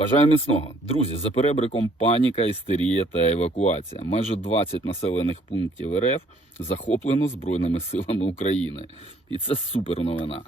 Бажаю міцного. Друзі, за перебриком паніка, істерія та евакуація. Майже 20 населених пунктів РФ захоплено Збройними силами України. І це супер новина.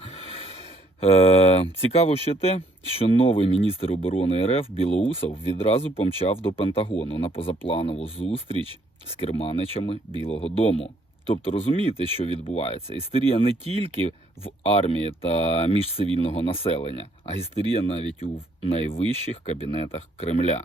Е, цікаво ще те, що новий міністр оборони РФ Білоусов відразу помчав до Пентагону на позапланову зустріч з керманичами Білого Дому. Тобто розумієте, що відбувається? Істерія не тільки в армії та між цивільного населення, а істерія навіть у найвищих кабінетах Кремля.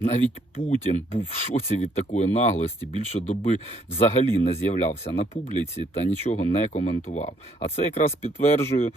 Навіть Путін був в шоці від такої наглості. Більше доби взагалі не з'являвся на публіці та нічого не коментував. А це якраз підтверджує, е,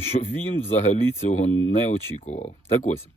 що він взагалі цього не очікував. Так ось.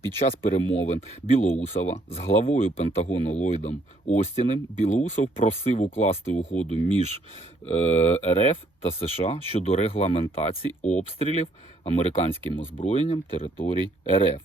Під час перемовин Білоусова з главою Пентагону Ллойдом Остіним Білоусов просив укласти угоду між е, РФ та США щодо регламентації обстрілів американським озброєнням територій РФ.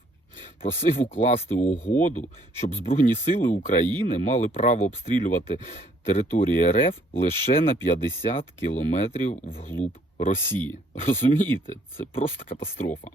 Просив укласти угоду, щоб Збройні сили України мали право обстрілювати території РФ лише на 50 кілометрів вглуб Росії. Розумієте, це просто катастрофа.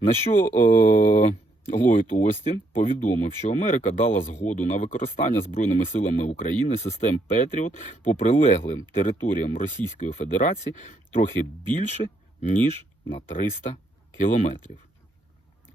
На що е, Ллойд Остін повідомив, що Америка дала згоду на використання Збройними силами України систем Петріот по прилеглим територіям Російської Федерації трохи більше, ніж на 300 кілометрів.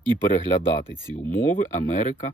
І переглядати ці умови Америка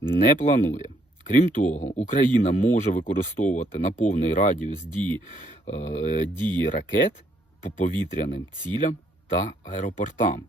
не планує. Крім того, Україна може використовувати на повний радіус дії, е, дії ракет по повітряним цілям та аеропортам.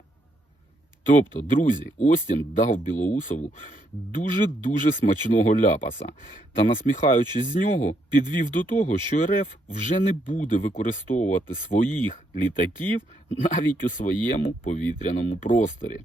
Тобто, друзі, Остін дав Білоусову дуже-дуже смачного ляпаса та, насміхаючись з нього, підвів до того, що РФ вже не буде використовувати своїх літаків навіть у своєму повітряному просторі.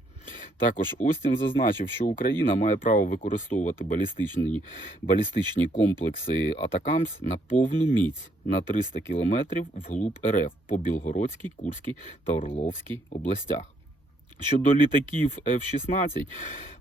Також Остін зазначив, що Україна має право використовувати балістичні, балістичні комплекси Атакамс на повну міць на 300 кілометрів вглуб РФ по Білгородській, Курській та Орловській областях. Щодо літаків F-16,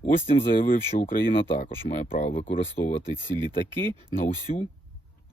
Остін заявив, що Україна також має право використовувати ці літаки на усю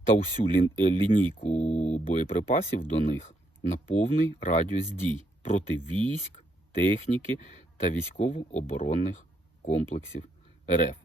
та усю лін- е, лінійку боєприпасів до них на повний радіус дій проти військ, техніки та військово-оборонних комплексів РФ.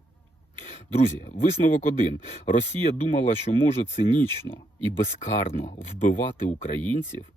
Друзі, висновок один: Росія думала, що може цинічно і безкарно вбивати українців.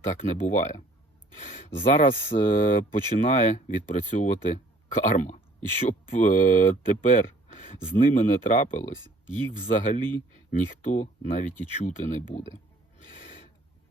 Так не буває. Зараз е, починає відпрацьовувати карма. І щоб е, тепер з ними не трапилось, їх взагалі ніхто навіть і чути не буде.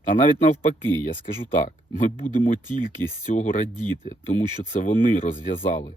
А навіть навпаки, я скажу так: ми будемо тільки з цього радіти, тому що це вони розв'язали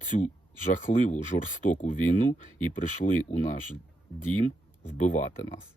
цю жахливу жорстоку війну і прийшли у наш дім вбивати нас.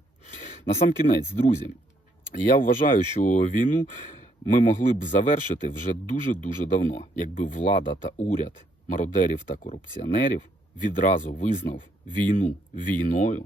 На сам кінець, друзі, я вважаю, що війну ми могли б завершити вже дуже-дуже давно, якби влада та уряд мародерів та корупціонерів відразу визнав війну війною,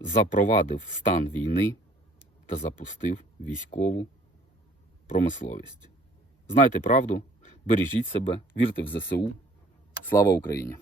запровадив стан війни та запустив військову промисловість. Знайте правду, бережіть себе, вірте в ЗСУ. Слава Україні!